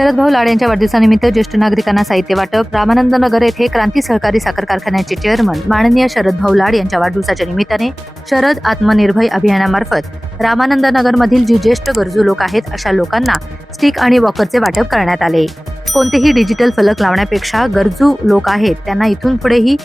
शरद भाऊ लाड यांच्या वाढदिवसानिमित्त ज्येष्ठ नागरिकांना साहित्य वाटप रामानंद नगर येथे क्रांती सहकारी साखर कारखान्याचे चेअरमन माननीय शरद भाऊ लाड यांच्या वाढदिवसाच्या निमित्ताने शरद आत्मनिर्भय अभियानामार्फत रामानंद नगरमधील जी ज्येष्ठ गरजू लोक आहेत अशा लोकांना स्टिक आणि वॉकरचे वाटप करण्यात आले. कोणतेही डिजिटल फलक लावण्यापेक्षा गरजू लोक आहेत त्यांना इथून पुढेही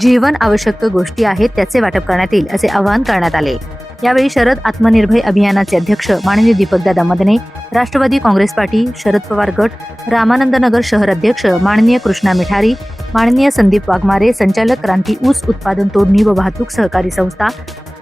जीवन आवश्यक गोष्टी आहेत त्याचे वाटप करण्यात येईल असे आवाहन करण्यात आले. यावेळी शरद आत्मनिर्भय अभियानाचे अध्यक्ष माननीय दीपकदादा मदने राष्ट्रवादी काँग्रेस पार्टी शरद पवार गट रामानंद नगर शहर अध्यक्ष माननीय कृष्णा मिठारी माननीय संदीप वाघमारे संचालक क्रांती ऊस उत्पादन तोडणी व वाहतूक सहकारी संस्था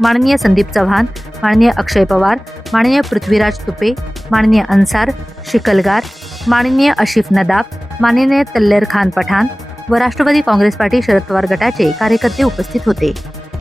माननीय संदीप चव्हाण माननीय अक्षय पवार माननीय पृथ्वीराज तुपे माननीय अन्सार शिकलगार माननीय अशिफ नदाब माननीय तल्लेर खान पठाण व राष्ट्रवादी काँग्रेस पार्टी शरद पवार गटाचे कार्यकर्ते उपस्थित होते.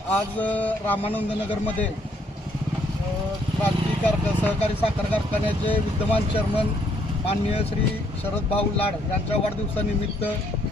आज रामानंद नगरमध्ये खाजगी क्रांती कारखा सहकारी साखर कारखान्याचे विद्यमान चेअरमन माननीय श्री शरद भाऊ लाड यांच्या वाढदिवसानिमित्त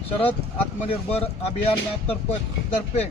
शरद आत्मनिर्भर अभियानातर्फे तर्फे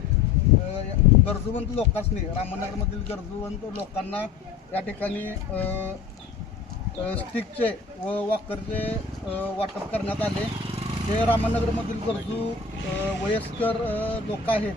गरजूवंत लोकांनी रामनगरमधील गरजूवंत लोकांना या ठिकाणी स्टिकचे व वॉकरचे वाटप करण्यात आले. हे रामनगरमधील गरजू वयस्कर लोक आहेत.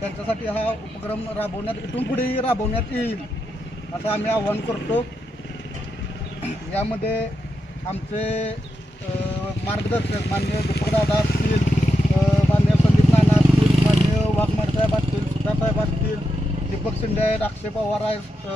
त्यांच्यासाठी हा उपक्रम राबवण्यात इथून पुढेही राबवण्यात येईल. असं आम्ही आवाहन करतो. यामध्ये आमचे मार्गदर्शक मान्य दीपकदादा असतील मान्य संदीप नाना असतील मान्य वाघमारे साहेब असतील सुधासाहेब असतील दीपक शिंदे आहेत अक्षय पवार आहेत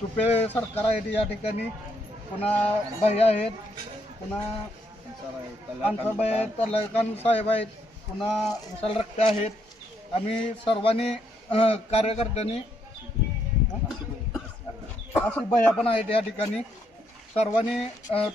सुपे सरकार आहेत या ठिकाणी. पुन्हा भाई आहेत पुन्हा अन्सरबाई आहेत तलाकान साहेब आहेत पुन्हा विशाल रक्ते आहेत. आम्ही सर्वांनी कार्यकर्त्यांनी अशी भैया पण आहेत या ठिकाणी. सर्वांनी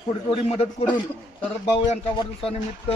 थोडी थोडी मदत करून शरद भाऊ यांच्या वाढदिवसानिमित्त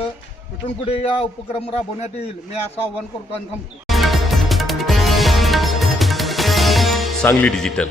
कुठून कुठे या उपक्रम राबवण्यात येईल. मी असं आवाहन करतो आणि थांबतो. सांगली डिजिटल.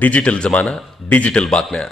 डिजिटल जमाना डिजिटल बातम्या.